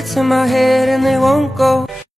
To in my head and they won't go.